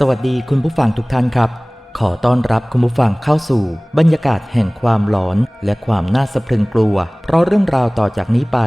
สวัสดีคุณผู้ฟังทุกท่านครับ ขอต้อนรับคุณผู้ฟังเข้าสู่ บรรยากาศแห่งความหลอน และความน่าสะพรึงกลัว เพราะเรื่องราวต่อจากนี้ไป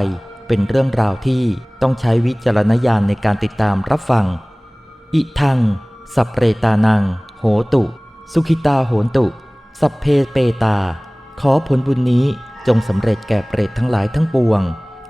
เป็นเรื่องราวที่ต้องใช้วิจารณญาณในการติดตามรับฟัง อิทัง สัพเรตานัง โหตุ สุขิตาโหนตุ สัพเพเปตา ขอผลบุญนี้จงสำเร็จแก่เปรตทั้งหลายทั้งปวง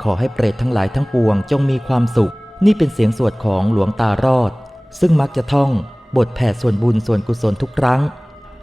ขอให้เปรตทั้งหลายทั้งปวง จงมีความสุข นี่เป็นเสียงสวดของหลวงตารอด ซึ่งมักจะท่อง บทแผ่ส่วนบุญส่วนกุศลทุกครั้ง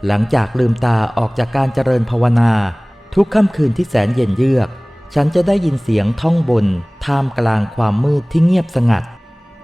หลังจากลืมตาออกจากการเจริญภาวนา ทุกค่ำคืนที่แสนเย็นเยือก ฉันจะได้ยินเสียงท่องบน ท่ามกลางความมืดที่เงียบสงัด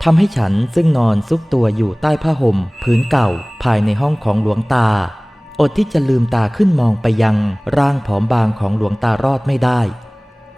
ทำให้ฉันซึ่งนอนซุกตัวอยู่ใต้ผ้าห่มผืนเก่าภายในห้องของหลวงตา อดที่จะลืมตาขึ้นมองไปยังร่างผอมบางของหลวงตารอดไม่ได้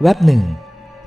แวบหนึ่ง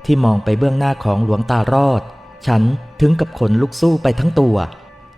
ที่มองไปเบื้องหน้าของหลวงตารอด ฉันถึงกับขนลุกสู้ไปทั้งตัว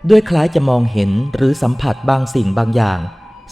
ด้วยคล้ายจะมองเห็นหรือสัมผัสบางสิ่งบางอย่าง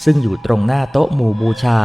ซึ่งอยู่ตรงหน้าโต๊ะหมู่บูชา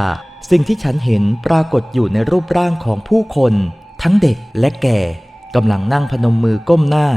สิ่งที่ฉันเห็นปรากฏอยู่ในรูปร่างของผู้คน ทั้งเด็กและแก่กำลังนั่งพนมมือก้มหน้า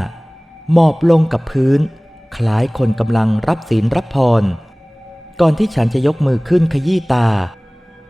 หมอบลงกับพื้น คล้ายคนกำลังรับศีลรับพร ก่อนที่ฉันจะยกมือขึ้นขยี้ตา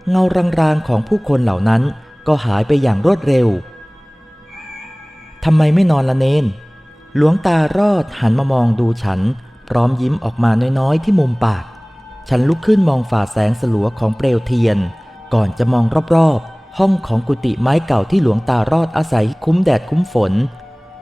เงารางๆของผู้คนเหล่านั้นก็หายไปอย่างรวดเร็วทำไมไม่นอนละเนน หลวงตารอดหันมามองดูฉัน พร้อมยิ้มออกมาน้อยๆที่มุมปาก ฉันลุกขึ้นมองฝ่าแสงสลัวของเปลวเทียน ก่อนจะมองรอบๆ ห้องของกุฏิไม้เก่าที่หลวงตารอดอาศัยคุ้มแดดคุ้มฝน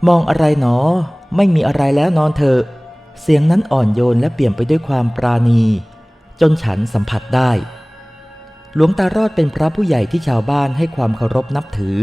มองอะไรหนอ ไม่มีอะไรแล้วนอนเถอะเสียงนั้นอ่อนโยนและเปลี่ยมไปด้วยความปราณี จนฉันสัมผัสได้ หลวงตารอดเป็นพระผู้ใหญ่ที่ชาวบ้านให้ความเคารพนับถือ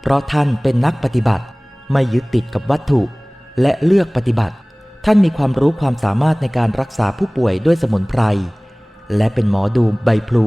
เพราะท่านเป็นนักปฏิบัติ ไม่ยึดติดกับวัตถุ และเลือกปฏิบัติ ท่านมีความรู้ความสามารถในการรักษาผู้ป่วยด้วยสมุนไพร และเป็นหมอดูใบพลู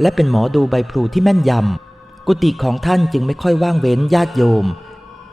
และเป็นหมอดูใบพลูที่แม่นยำ กุฏิของท่านจึงไม่ค่อยว่างเว้นญาติโยม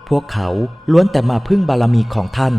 พวกเขาล้วนแต่มาพึ่งบารมีของท่าน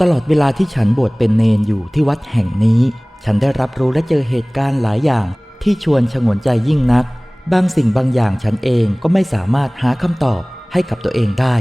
ตลอดเวลาที่ฉันบวชเป็นเนนอยู่ที่วัดแห่งนี้ ฉันได้รับรู้และเจอเหตุการณ์หลายอย่างที่ชวนฉงนใจยิ่งนัก บางสิ่งบางอย่างฉันเองก็ไม่สามารถหาคำตอบให้กับตัวเองได้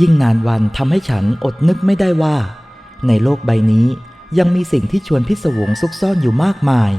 ยิ่งนานวันทำให้ฉันอดนึกไม่ได้ว่า ในโลกใบนี้ยังมีสิ่งที่ชวนพิศวงซุกซ่อนอยู่มากมาย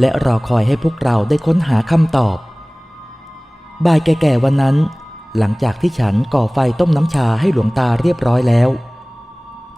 และรอคอยให้พวกเราได้ค้นหาคำตอบ บ่ายแก่ๆวันนั้น หลังจากที่ฉันก่อไฟต้มน้ำชาให้หลวงตาเรียบร้อยแล้ว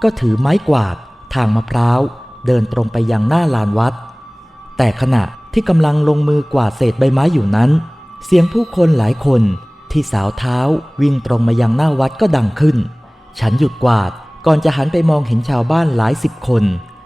ก็ถือไม้กวาด ทางมะพร้าว เดินตรงไปยังหน้าลานวัด แต่ขณะที่กำลังลงมือกวาดเศษใบไม้อยู่นั้น เสียงผู้คนหลายคน ที่สาวเท้าวิ่งตรงมายังหน้าวัดก็ดังขึ้น ฉันหยุดกวาดก่อนจะหันไปมองเห็นชาวบ้านหลายสิบคน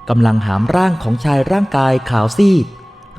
กำลังหามร่างของชายร่างกายขาวซีด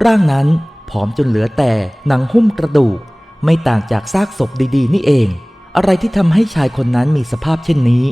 ร่างนั้นผอมจนเหลือแต่หนังหุ้มกระดูก ไม่ต่างจากซากศพดีๆ นี่เอง อะไรที่ทำให้ชายคนนั้นมีสภาพเช่นนี้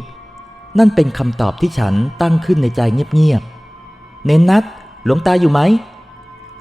นั่นเป็นคำตอบที่ฉันตั้งขึ้นในใจเงียบๆ เน้นนัดหลวงตาอยู่ไหม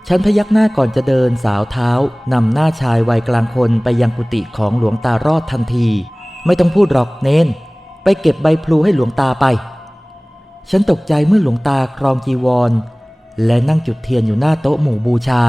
ฉันพยักหน้าก่อนจะเดินสาวเท้านำหน้าชายวัยกลางคนไปยังกุฏิของหลวงตารอดทันที ไม่ต้องพูดหรอกเน้น ไปเก็บใบพลูให้หลวงตาไป ฉันตกใจเมื่อหลวงตาครองจีวร และนั่งจุดเทียนอยู่หน้าโต๊ะหมู่บูชา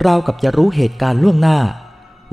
เรากับจะรู้เหตุการณ์ล่วงหน้า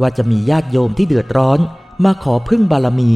ว่าจะมีญาติโยมที่เดือดร้อนมาขอพึ่งบารมี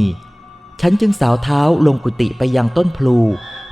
ฉันจึงสาวเท้าลงกุฏิไปยังต้นพลู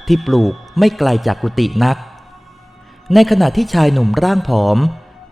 ที่ปลูกไม่ไกลจากกุฏินัก ในขณะที่ชายหนุ่มร่างผอม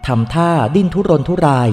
ทำท่าดิ้นทุรนทุราย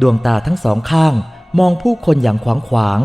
ดวงตาทั้งสองข้าง มองผู้คนอย่างขวางขวาง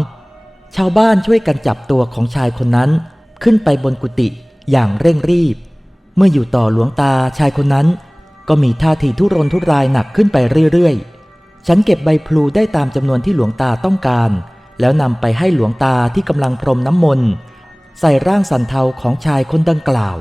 ชาวบ้านช่วยกันจับตัวของชายคนนั้น ขึ้นไปบนกุฏิอย่างเร่งรีบ เมื่ออยู่ต่อหลวงตาชายคนนั้น ก็มีท่าทีทุรนทุรายหนักขึ้นไปเรื่อยๆ ฉันเก็บใบพลูได้ตามจำนวนที่หลวงตาต้องการ แล้วนำไปให้หลวงตาที่กำลังพรมน้ำมนต์ใส่ร่างสันเทาของชายคนดังกล่าว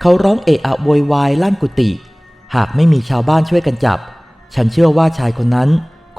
เขาร้องเอะอะโวยวายลั่นกุฏิหากไม่มีชาวบ้านช่วยกันจับ ฉันเชื่อว่าชายคนนั้น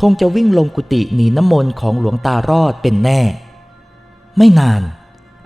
คงจะวิ่งลงกุฏิหนีน้ำมนต์ของหลวงตารอดเป็นแน่ ไม่นาน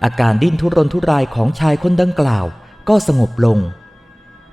อาการดิ้นทุรนทุรายของชายคนดังกล่าวก็สงบลง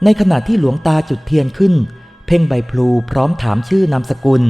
ในขณะที่หลวงตาจุดเทียนขึ้น เพ่งใบพลูพร้อมถามชื่อนามสกุล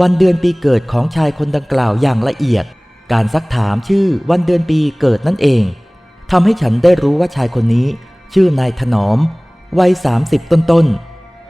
วันเดือนปีเกิดของชายคนดังกล่าวอย่างละเอียด การซักถามชื่อวันเดือนปีเกิดนั่นเองทำให้ฉันได้รู้ว่าชายคนนี้ ชื่อนายถนอม วัยสามสิบต้น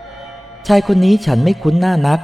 ๆ ชายคนนี้ฉันไม่คุ้นหน้านัก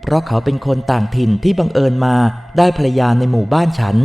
เพราะเขาเป็นคนต่างถิ่นที่บังเอิญมาได้ภรรยาในหมู่บ้านฉัน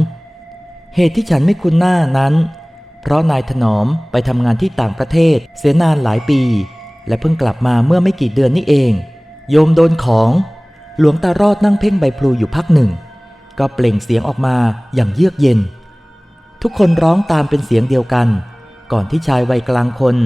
เหตุที่ฉันไม่คุ้นหน้านั้น เพราะนายถนอมไปทำงานที่ต่างประเทศเสียนานหลายปี และเพิ่งกลับมาเมื่อไม่กี่เดือนนี้เอง โยมโดนของ หลวงตารอดนั่งเพ่งใบพลูอยู่พักหนึ่ง ก็เปล่งเสียงออกมาอย่างเยือกเย็น ทุกคนร้องตามเป็นเสียงเดียวกัน ก่อนที่ชายวัยกลางคน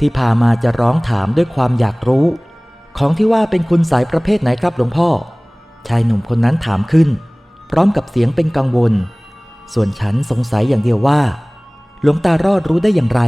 ที่พามาจะร้องถามด้วยความอยากรู้ ของที่ว่าเป็นคุณสายประเภทไหนครับหลวงพ่อ ชายหนุ่มคนนั้นถามขึ้น พร้อมกับเสียงเป็นกังวล ส่วนฉันสงสัยอย่างเดียวว่า หลวงตารอดรู้ได้อย่างไร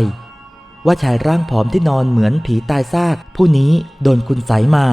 ว่าชายร่างผอมที่นอนเหมือนผีตายซาก ผู้นี้โดนคุณใสยมา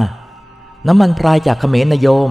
น้ำมันพรายจากเขมรนายโยม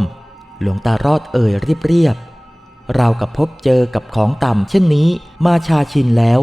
หลวงตารอดเอ่ยเรียบๆเรากับพบเจอกับของต่ำเช่นนี้มาชาชินแล้ว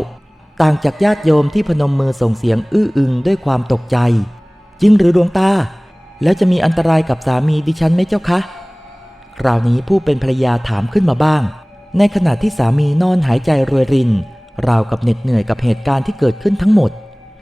ต่างจากญาติโยมที่พนมมือส่งเสียงอื้ออึงด้วยความตกใจ จริงหรือดวงตา แล้วจะมีอันตรายกับสามีดิฉันไหมเจ้าคะ คราวนี้ผู้เป็นภรรยาถามขึ้นมาบ้าง ในขณะที่สามีนอนหายใจรวยริน ราวกับเหน็ดเหนื่อยกับเหตุการณ์ที่เกิดขึ้นทั้งหมด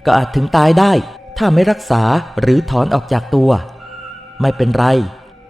ก็อาจถึงตายได้ ถ้าไม่รักษาหรือถอนออกจากตัว ไม่เป็นไร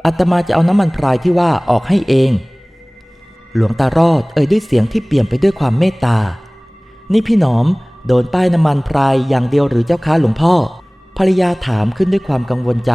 อาตมาจะเอาน้ำมันพรายที่ว่าออกให้เอง หลวงตารอดเอ่ยด้วยเสียงที่เปี่ยมไปด้วยความเมตตา นี่พี่หนอม โดนป้ายน้ำมันพรายอย่างเดียวหรือเจ้าค้าหลวงพ่อ ภรรยาถามขึ้นด้วยความกังวลใจ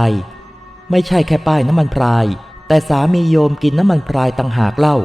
ไม่ใช่แค่ป้ายน้ำมันพราย แต่สามีโยมกินน้ำมันพรายต่างหากเล่า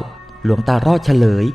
หลวงตารอดเฉลย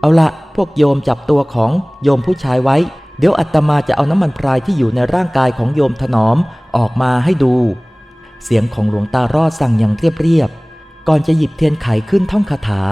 เอาละพวกโยมจับตัวของโยมผู้ชายไว้ เดี๋ยวอัตมาจะเอาน้ำมันพรายที่อยู่ในร่างกายของโยมถนอมออกมาให้ดู เสียงของหลวงตารอดสั่งอย่างเรียบๆก่อนจะหยิบเทียนไขขึ้นท่องคาถา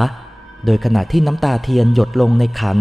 โดยขณะที่น้ำตาเทียนหยดลงในขัน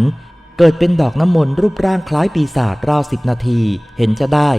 เกิดเป็นดอกน้ำมนต์รูปร่างคล้ายปีศาจราวสิบนาที เห็นจะได้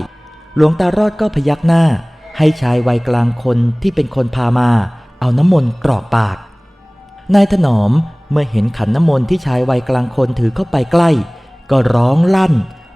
หลวงตารอดก็พยักหน้า ให้ชายวัยกลางคนที่เป็นคนพามา เอาน้ำมนต์กรอกปาก นายถนอมเมื่อเห็นขันน้ำมนต์ที่ชายวัยกลางคนถือเข้าไปใกล้ ก็ร้องลั่น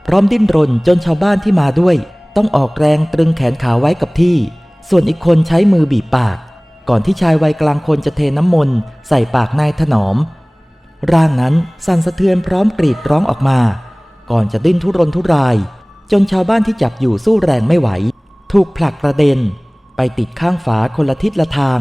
พร้อมดิ้นรนจนชาวบ้านที่มาด้วย ต้องออกแรงตรึงแขนขาไว้กับที่ ส่วนอีกคนใช้มือบีบปาก ก่อนที่ชายวัยกลางคนจะเทน้ำมนต์ใส่ปากนายถนอม ร่างนั้นสั่นสะเทือนพร้อมกรีดร้องออกมา ก่อนจะดิ้นทุรนทุราย จนชาวบ้านที่จับอยู่สู้แรงไม่ไหว ถูกผลักกระเด็น ไปติดข้างฝาคนละทิศละทาง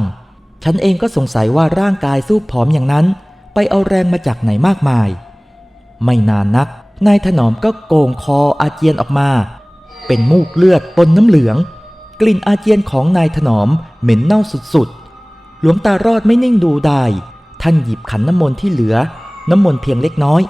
ฉันเองก็สงสัยว่าร่างกายสู้ผอมอย่างนั้น ไปเอาแรงมาจากไหนมากมาย ไม่นานนัก นายถนอมก็โกงคออาเจียนออกมา เป็นมูกเลือดปนน้ำเหลือง กลิ่นอาเจียนของนายถนอมเหม็นเน่าสุดๆ หลวงตารอดไม่นิ่งดูได้ ท่านหยิบขันน้ำมนต์ที่เหลือ น้ำมนต์เพียงเล็กน้อย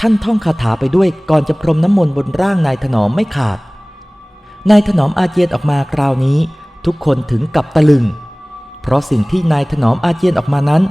ท่านท่องคาถาไปด้วยก่อนจะพรมน้ำมนต์บนร่างนายถนอมไม่ขาด นายถนอมอาเจียนออกมาคราวนี้ ทุกคนถึงกับตะลึง เพราะสิ่งที่นายถนอมอาเจียนออกมานั้น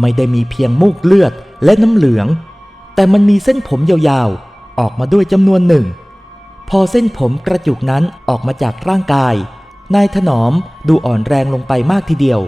ไม่ได้มีเพียงมูกเลือดและน้ำเหลือง แต่มันมีเส้นผมยาวๆ ออกมาด้วยจำนวนหนึ่ง พอเส้นผมกระจุกนั้นออกมาจากร่างกาย นายถนอมดูอ่อนแรงลงไปมากทีเดียว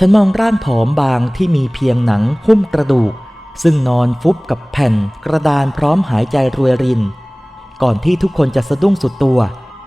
ฉันมองร่างผอมบางที่มีเพียงหนังหุ้มกระดูก ซึ่งนอนฟุบกับแผ่นกระดานพร้อมหายใจรวยริน ก่อนที่ทุกคนจะสะดุ้งสุดตัว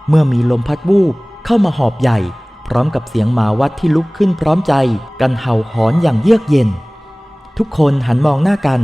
เมื่อมีลมพัดวูบเข้ามาหอบใหญ่ พร้อมกับเสียงหมาวัดที่ลุกขึ้นพร้อมใจกันเห่าหอนอย่างเยือกเย็น ทุกคนหันมองหน้ากัน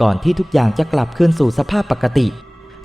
ก่อนที่ทุกอย่างจะกลับคืนสู่สภาพปกติ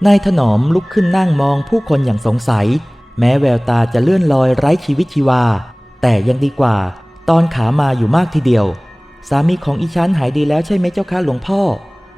นายถนอมลุกขึ้นนั่งมองผู้คนอย่างสงสัย แม้แววตาจะเลื่อนลอยไร้ชีวิตชีวา แต่ยังดีกว่า ตอนขามาอยู่มากทีเดียว สามีของอีฉันหายดีแล้วใช่ไหมเจ้าคะหลวงพ่อ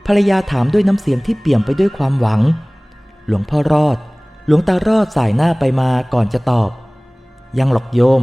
ภรรยาถามด้วยน้ำเสียงที่เปี่ยมไปด้วยความหวัง หลวงพ่อรอด หลวงตารอดสายหน้าไปมาก่อนจะตอบ ยังหรอกโยม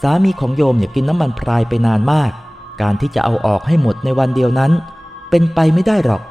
สามีของโยมเนี่ยกินน้ำมันพรายไปนานมาก การที่จะเอาออกให้หมดในวันเดียวนั้น เป็นไปไม่ได้หรอก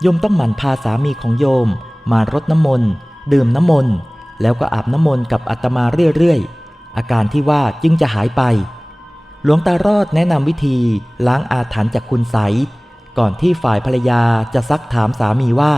โยมต้องหมั่นพาสามีของโยม มารดน้ำมนต์ดื่มน้ำมนต์แล้วก็อาบน้ำมนต์กับอาตมาเรื่อยๆอาการที่ว่าจึงจะหายไป หลวงตารอดแนะนำวิธีล้างอาถรรพ์จากคุณใสก่อนที่ฝ่ายภรรยาจะซักถามสามีว่า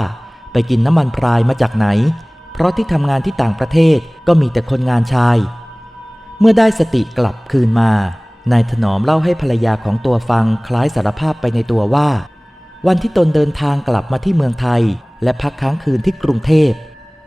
ไปกินน้ำมันพรายมาจากไหน เพราะที่ทำงานที่ต่างประเทศก็มีแต่คนงานชาย เมื่อได้สติกลับคืนมา นายถนอมเล่าให้ภรรยาของตัวฟังคล้ายสารภาพไปในตัวว่า วันที่ตนเดินทางกลับมาที่เมืองไทย และพักค้างคืนที่กรุงเทพ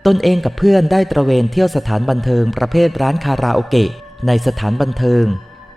ตนเองกับเพื่อนได้ตระเวนเที่ยวสถานบันเทิงประเภทร้านคาราโอเกะในสถานบันเทิง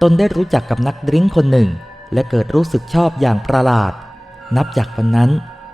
ตนได้รู้จักกับนักดริ้งคนหนึ่ง และเกิดรู้สึกชอบอย่างประหลาด นับจากวันนั้น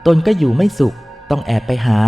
ตนก็อยู่ไม่สุข ต้องแอบไปหา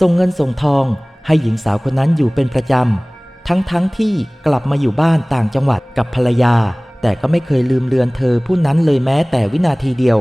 ส่งเงินส่งทองให้หญิงสาวคนนั้นอยู่เป็นประจำ ทั้งๆทที่กลับมาอยู่บ้านต่างจังหวัดกับภรรยา แต่ก็ไม่เคยลืมเลือนเธอผู้นั้นเลยแม้แต่วินาทีเดียว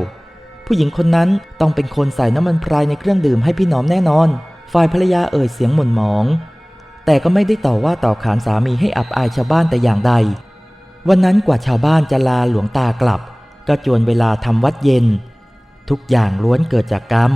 ผู้หญิงคนนั้นต้องเป็นคนใส่น้ำมันพรายในเครื่องดื่มให้พี่น้อมแน่นอน ฝ่ายภรรยาเอ่ยเสียงหม่นหมอง แต่ก็ไม่ได้ต่อว่าต่อขานสามีให้อับอายชาวบ้านแต่อย่างใด วันนั้นกว่าชาวบ้านจะลาหลวงตากลับ ก็จวนเวลาทำวัดเย็น ทุกอย่างล้วนเกิดจากกรรม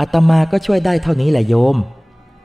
อาตมาก็ช่วยได้เท่านี้แหละโยม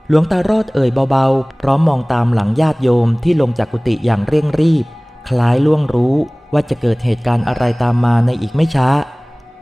หลวงตารอดเอ่ยเบาๆ พร้อมมองตามหลังญาติโยมที่ลงจากกุฏิอย่างเร่งรีบ คล้ายล่วงรู้ว่าจะเกิดเหตุการณ์อะไรตามมาในอีกไม่ช้า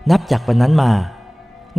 นับจากวันนั้นมา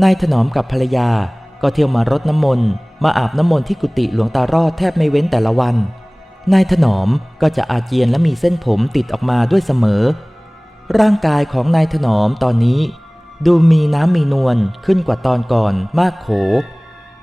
นายถนอมกับภรรยา ก็เที่ยวมารดน้ำมนต์มาอาบน้ำมนต์ที่กุฏิหลวงตารอดแทบไม่เว้นแต่ละวัน นายถนอมก็จะอาเจียนและมีเส้นผมติดออกมาด้วยเสมอ ร่างกายของนายถนอมตอนนี้ ดูมีน้ำมีนวลขึ้นกว่าตอนก่อนมากโข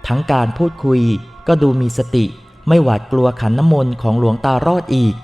ทั้งการพูดคุยก็ดูมีสติไม่หวาดกลัวขันน้ำมนต์ของหลวงตารอดอีก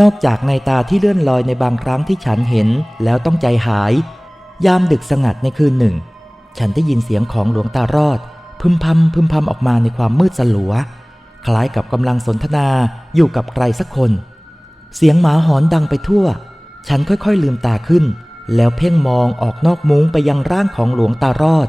นอกจากในตาที่เลื่อนลอยในบางครั้งที่ฉันเห็นแล้วต้องใจหาย ยามดึกสงัดในคืนหนึ่ง ฉันได้ยินเสียงของหลวงตารอดพึมพำพึมพำออกมาในความมืดสลัว คล้ายกับกำลังสนทนาอยู่กับใครสักคน เสียงหมาหอนดังไปทั่ว ฉันค่อยๆลืมตาขึ้น แล้วเพ่งมองออกนอกมุ้งไปยังร่างของหลวงตารอด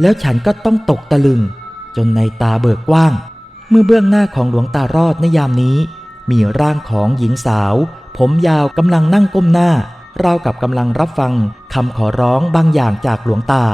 แล้วฉันก็ต้องตกตะลึง จนในตาเบิกกว้าง เมื่อเบื้องหน้าของหลวงตารอดในยามนี้ มีร่างของหญิงสาว ผมยาวกำลังนั่งก้มหน้าราวกับกำลังรับฟังคำขอร้องบางอย่างจากหลวงตา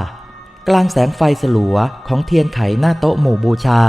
กลางแสงไฟสลัวของเทียนไขหน้าโต๊ะหมู่บูชา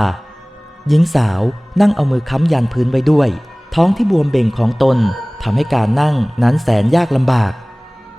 หญิงสาวนั่งเอามือค้ำยันพื้นไว้ด้วย ท้องที่บวมเบ่งของตนทำให้การนั่งนั้นแสนยากลำบาก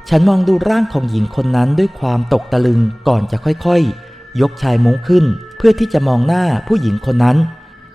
ฉันมองดูร่างของหญิงคนนั้นด้วยความตกตะลึงก่อนจะค่อยๆ ยกชายมุ้งขึ้น เพื่อที่จะมองหน้าผู้หญิงคนนั้น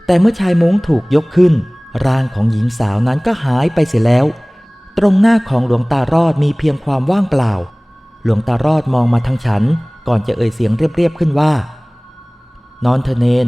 แต่เมื่อชายมุ้งถูกยกขึ้น ร่างของหญิงสาวนั้นก็หายไปเสียแล้ว ตรงหน้าของหลวงตารอดมีเพียงความว่างเปล่า หลวงตารอดมองมาทางฉัน ก่อนจะเอ่ยเสียงเรียบๆขึ้นว่า นอนเถอเนน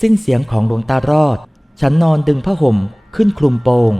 สิ้นเสียงของหลวงตารอด ฉันนอนดึงผ้าห่มขึ้นคลุมโปง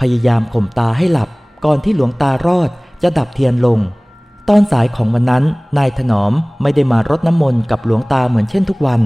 พยายามข่มตาให้หลับก่อนที่หลวงตารอดจะดับเทียนลง ตอนสายของวันนั้นนายถนอมไม่ได้มารดน้ำมนต์กับหลวงตาเหมือนเช่นทุกวัน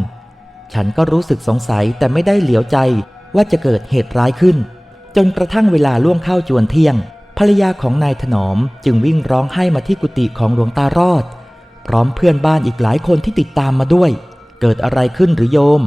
ฉันก็รู้สึกสงสัยแต่ไม่ได้เหลียวใจว่าจะเกิดเหตุร้ายขึ้น จนกระทั่งเวลาล่วงเข้าจวนเที่ยง ภรรยาของนายถนอมจึงวิ่งร้องไห้มาที่กุฏิของหลวงตารอด พร้อมเพื่อนบ้านอีกหลายคนที่ติดตามมาด้วย เกิดอะไรขึ้นหรือโยม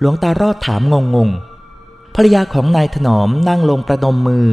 หลวงตารอดถามงงงภรรยาของนายถนอมนั่งลงประนมมือ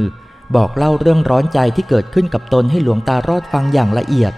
บอกเล่าเรื่องร้อนใจที่เกิดขึ้นกับตนให้หลวงตารอดฟังอย่างละเอียด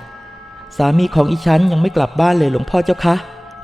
สามีของอีฉันยังไม่กลับบ้านเลยหลวงพ่อเจ้าคะ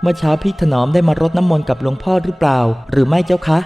เมื่อเช้าพี่ถนอมได้มารดน้ำมนต์กับหลวงพ่อหรือเปล่า หรือไม่เจ้าคะ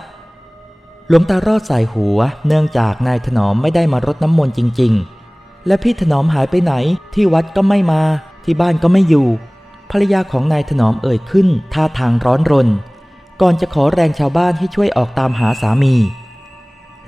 หลวงตารอดใส่หัว เนื่องจากนายถนอมไม่ได้มารดน้ำมนต์จริง ๆ และพี่ถนอมหายไปไหน ที่วัดก็ไม่มา ที่บ้านก็ไม่อยู่ ภรรยาของนายถนอมเอ่ยขึ้นท่าทางร้อนรน ก่อนจะขอแรงชาวบ้านให้ช่วยออกตามหาสามี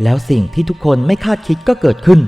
แล้วสิ่งที่ทุกคนไม่คาดคิดก็เกิดขึ้น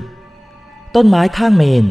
ต้นไม้ข้างเมน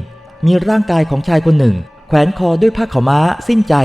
มีร่างกายของชายคนหนึ่ง แขวนคอด้วยผ้าขาวม้า สิ้นใจ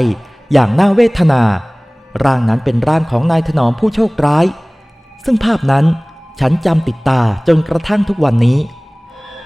อย่างน่าเวทนา ร่างนั้นเป็นร่างของนายถนอมผู้โชคร้าย ซึ่งภาพนั้นฉันจำติดตาจนกระทั่งทุกวันนี้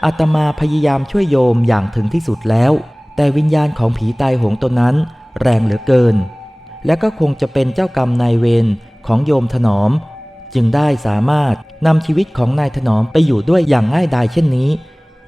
อาตมาพยายามช่วยโยมอย่างถึงที่สุดแล้ว แต่วิญญาณของผีตายโหงตนนั้น แรงเหลือเกิน และก็คงจะเป็นเจ้ากรรมนายเวรของโยมถนอม จึงได้สามารถนำชีวิตของนายถนอมไปอยู่ด้วยอย่างง่ายดายเช่นนี้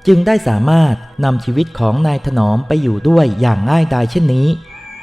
จึงได้สามารถนำชีวิตของนายถนอมไปอยู่ด้วยอย่างง่ายดายเช่นนี้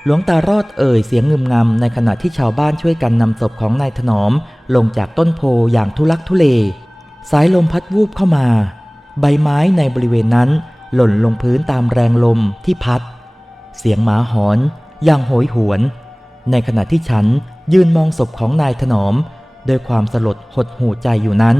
หลวงตารอดเอ่ยเสียงงึมงำในขณะที่ชาวบ้านช่วยกันนำศพของนายถนอม ลงจากต้นโพอย่างทุลักทุเล สายลมพัดวูบเข้ามา ใบไม้ในบริเวณนั้น หล่นลงพื้นตามแรงลมที่พัด เสียงหมาหอนอย่างโหยหวน ในขณะที่ฉันยืนมองศพของนายถนอมด้วยความสลดหดหูใจอยู่นั้น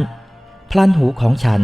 พลันหูของฉัน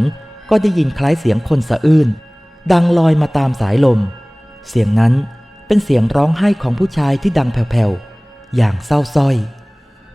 ก็ได้ยินคล้ายเสียงคนสะอื้น ดังลอยมาตามสายลม เสียงนั้นเป็นเสียงร้องไห้ของผู้ชายที่ดังแผ่วๆ อย่างเศร้าส้อย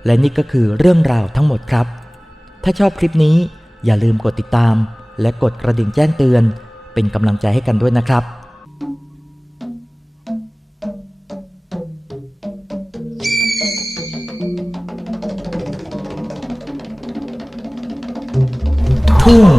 และนี่ก็คือเรื่องราวทั้งหมดครับ ถ้าชอบคลิปนี้อย่าลืมกดติดตาม และกดกระดิ่งแจ้งเตือน เป็นกำลังใจให้กันด้วยนะครับ ทุ่ง